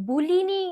bully ni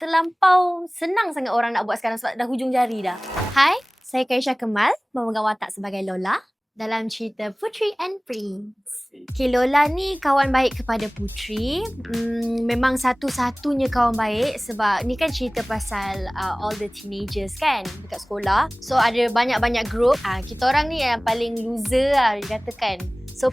terlampau senang sangat orang nak buat sekarang sebab dah hujung jari dah. Hai, saya Kaisha Kemal, memegang watak sebagai Lola dalam cerita Putri and Prince. Okay, Lola ni kawan baik kepada Putri. Hmm, memang satu-satunya kawan baik sebab ni kan cerita pasal uh, all the teenagers kan dekat sekolah. So ada banyak-banyak group. Uh, kita orang ni yang paling loser lah dikatakan. So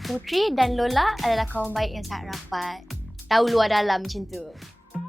Putri dan Lola adalah kawan baik yang sangat rapat. Tahu luar dalam macam tu.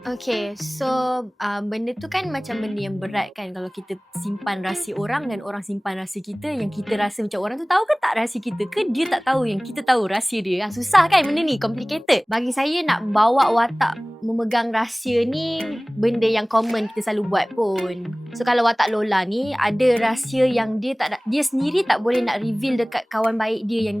Okay, so uh, benda tu kan macam benda yang berat kan kalau kita simpan rahsia orang dan orang simpan rahsia kita yang kita rasa macam orang tu tahu ke tak rahsia kita ke dia tak tahu yang kita tahu rahsia dia. Yang susah kan benda ni, complicated. Bagi saya nak bawa watak memegang rahsia ni benda yang common kita selalu buat pun. So kalau watak Lola ni ada rahsia yang dia tak dia sendiri tak boleh nak reveal dekat kawan baik dia yang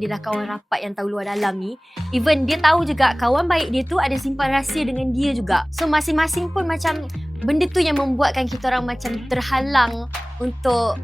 dia dah kawan rapat yang tahu luar dalam ni. Even dia tahu juga kawan baik dia tu ada simpan rahsia dengan dia juga. So masing-masing pun macam benda tu yang membuatkan kita orang macam terhalang untuk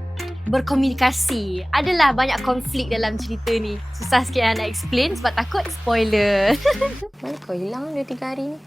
berkomunikasi. Adalah banyak konflik dalam cerita ni. Susah sikit lah nak explain sebab takut spoiler. Mana kau hilang dua tiga hari ni?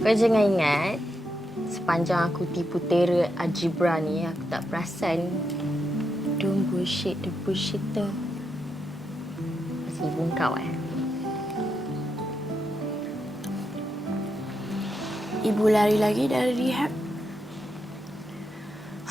Kau jangan ingat sepanjang aku tipu Tera Ajibra ni aku tak perasan don't bullshit the bullshitter. Masih ibu kau eh? Ibu lari lagi dari rehab.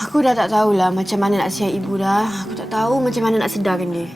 Aku dah tak tahulah macam mana nak sihat ibu dah. Aku tak tahu macam mana nak sedarkan dia.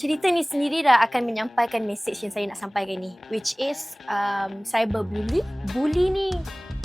cerita ni sendiri dah akan menyampaikan message yang saya nak sampaikan ni. Which is um, cyberbully. Bully ni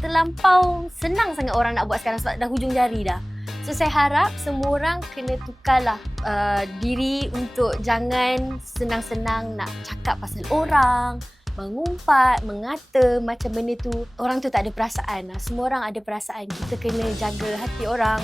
terlampau senang sangat orang nak buat sekarang sebab dah hujung jari dah. So saya harap semua orang kena tukarlah uh, diri untuk jangan senang-senang nak cakap pasal orang, mengumpat, mengata macam benda tu. Orang tu tak ada perasaan. Semua orang ada perasaan. Kita kena jaga hati orang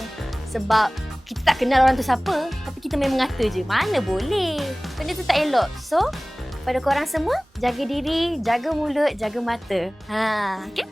sebab kita tak kenal orang tu siapa tapi kita main mengata je. Mana boleh. Benda tu tak elok. So, pada korang semua, jaga diri, jaga mulut, jaga mata. Ha, okay?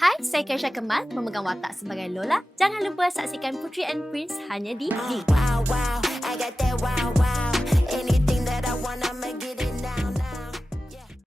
Hai, saya Kesha Kemal, memegang watak sebagai Lola. Jangan lupa saksikan Putri and Prince hanya di V. wow, wow. I got that wow, wow.